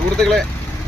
സുഹൃത്തുക്കളെ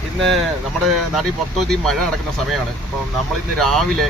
ഇന്ന് നമ്മുടെ നാട്ടിൽ മൊത്തത്തിൽ മഴ നടക്കുന്ന സമയമാണ്. അപ്പം നമ്മൾ ഇന്ന് രാവിലെ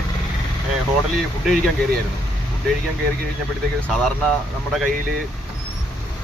ഹോട്ടലിൽ ഫുഡ് കഴിക്കാൻ കയറിയായിരുന്നു. ഫുഡ് കഴിക്കാൻ കയറി കഴിഞ്ഞപ്പോഴത്തേക്ക് സാധാരണ നമ്മുടെ കയ്യിൽ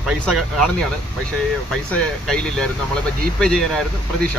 പൈസ കാണുന്നതാണ്. പക്ഷേ പൈസ കയ്യിലില്ലായിരുന്നു. നമ്മളിപ്പോൾ ജി പേ ചെയ്യാനായിരുന്നു പ്രതീക്ഷ.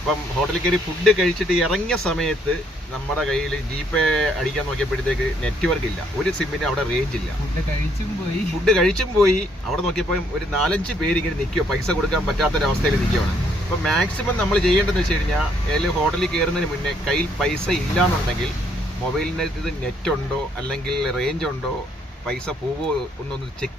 അപ്പം ഹോട്ടലിൽ കയറി ഫുഡ് കഴിച്ചിട്ട് ഇറങ്ങിയ സമയത്ത് നമ്മുടെ കയ്യിൽ ജി പേ അടിക്കാൻ നോക്കിയപ്പോഴത്തേക്ക് നെറ്റ്വർക്ക് ഇല്ല. ഒരു സിമ്മിന് അവിടെ റേഞ്ച് ഇല്ല. ഫുഡ് കഴിച്ചും പോയി. ഫുഡ് കഴിച്ചും പോയി. അവിടെ നോക്കിയപ്പോൾ ഒരു നാലഞ്ച് പേര് ഇങ്ങനെ നിൽക്കുമോ പൈസ കൊടുക്കാൻ പറ്റാത്തൊരവസ്ഥയിൽ നിൽക്കുകയാണ് അപ്പോൾ മാക്സിമം നമ്മൾ ചെയ്യേണ്ടതെന്ന് വെച്ച് കഴിഞ്ഞാൽ ഏതെങ്കിലും ഹോട്ടലിൽ കയറുന്നതിന് മുന്നേ കയ്യിൽ പൈസ ഇല്ലാന്നുണ്ടെങ്കിൽ മൊബൈലിനകത്ത് നെറ്റ് ഉണ്ടോ അല്ലെങ്കിൽ റേഞ്ച് ഉണ്ടോ പൈസ പോവോ ഒന്നൊന്ന് ചെക്ക്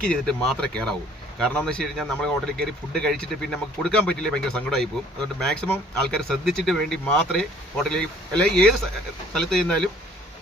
ചെയ്തിട്ട് മാത്രമേ കയറാവൂ കാരണം എന്ന് വെച്ച് കഴിഞ്ഞാൽ നമ്മൾ ഹോട്ടലിൽ കയറി ഫുഡ് കഴിച്ചിട്ട് പിന്നെ നമുക്ക് കൊടുക്കാൻ പറ്റില്ല ഭയങ്കര സങ്കടമായി പോകും. അതുകൊണ്ട് മാക്സിമം ആൾക്കാർ ശ്രദ്ധിച്ചിട്ട് വേണ്ടി മാത്രമേ ഹോട്ടലിൽ അല്ലെങ്കിൽ ഏത് സ്ഥ- സ്ഥലത്ത് ചെന്നാലും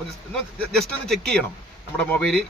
ഒന്ന് ജസ്റ്റ് ഒന്ന് ചെക്ക് ചെയ്യണം. നമ്മുടെ മൊബൈലിൽ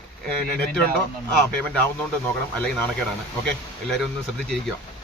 നെറ്റ് ഉണ്ടോ? ആ പേയ്മെന്റ് ആവുന്നുണ്ടോ നോക്കണം. അല്ലെങ്കിൽ നാണക്കേടാണ്. ഓക്കെ എല്ലാവരും ഒന്ന് ശ്രദ്ധിച്ചിരിക്കുക.